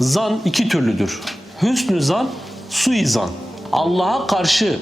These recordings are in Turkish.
Zan iki türlüdür. Hüsnü zan, suizan. Allah'a karşı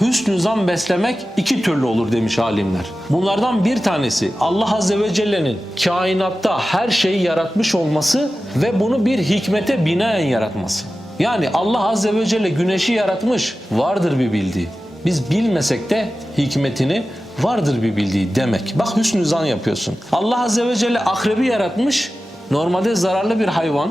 hüsnü zan beslemek iki türlü olur demiş alimler. Bunlardan bir tanesi Allah Azze ve Celle'nin kainatta her şeyi yaratmış olması ve bunu bir hikmete binaen yaratması. Yani Allah Azze ve Celle güneşi yaratmış, vardır bir bildiği. Biz bilmesek de hikmetini vardır bir bildiği demek. Bak hüsnü zan yapıyorsun. Allah Azze ve Celle akrebi yaratmış, normalde zararlı bir hayvan.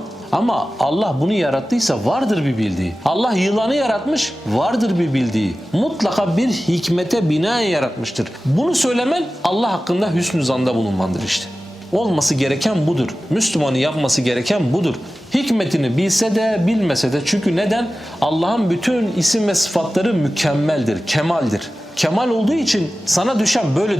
Ama Allah bunu yarattıysa vardır bir bildiği. Allah yılanı yaratmış, vardır bir bildiği. Mutlaka bir hikmete binaen yaratmıştır. Bunu söylemen Allah hakkında hüsnü zanda bulunmandır işte. Olması gereken budur. Müslümanın yapması gereken budur. Hikmetini bilse de bilmese de çünkü neden? Allah'ın bütün isim ve sıfatları mükemmeldir, kemaldir. Kemal olduğu için sana düşen böyle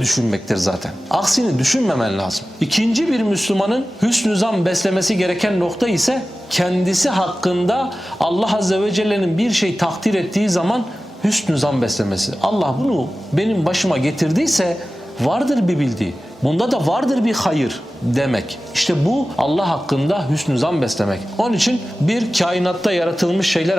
düşünmektir zaten. Aksini düşünmemen lazım. İkinci bir Müslümanın hüsnü zan beslemesi gereken nokta ise kendisi hakkında Allah Azze ve Celle'nin bir şey takdir ettiği zaman hüsnü zan beslemesi. Allah bunu benim başıma getirdiyse vardır bir bildiği. Bunda da vardır bir hayır demek. İşte bu Allah hakkında hüsnü zan beslemek. Onun için bir kainatta yaratılmış şeyler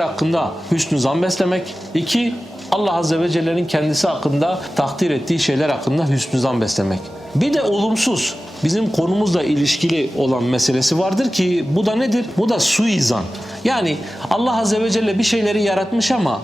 hakkında hüsnü zan beslemek. İki Allah Azze ve Celle'nin kendisi hakkında takdir ettiği şeyler hakkında hüsnü zan beslemek. Bir de olumsuz bizim konumuzla ilişkili olan meselesi vardır ki bu da nedir? Bu da suizan. Yani Allah Azze ve Celle bir şeyleri yaratmış ama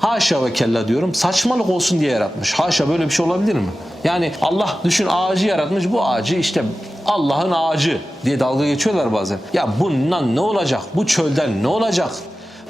haşa ve kella diyorum saçmalık olsun diye yaratmış. Haşa böyle bir şey olabilir mi? Yani Allah düşün ağacı yaratmış bu ağacı işte Allah'ın ağacı diye dalga geçiyorlar bazen. Ya bundan ne olacak? Bu çölden ne olacak?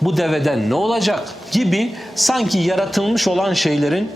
Bu deveden ne olacak gibi sanki yaratılmış olan şeylerin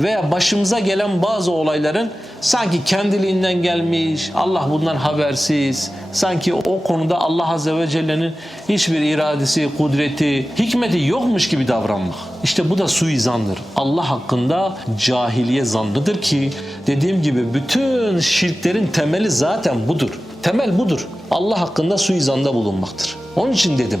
veya başımıza gelen bazı olayların sanki kendiliğinden gelmiş, Allah bundan habersiz, sanki o konuda Allah Azze ve Celle'nin hiçbir iradesi, kudreti, hikmeti yokmuş gibi davranmak. İşte bu da suizandır. Allah hakkında cahiliye zannıdır ki dediğim gibi bütün şirklerin temeli zaten budur. Temel budur. Allah hakkında suizanda bulunmaktır. Onun için dedim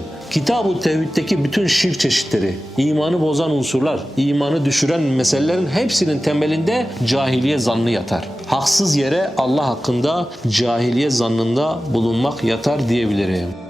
Kitab-ı Tevhid'deki bütün şirk çeşitleri, imanı bozan unsurlar, imanı düşüren meselelerin hepsinin temelinde cahiliye zannı yatar. Haksız yere Allah hakkında cahiliye zannında bulunmak yatar diyebilirim.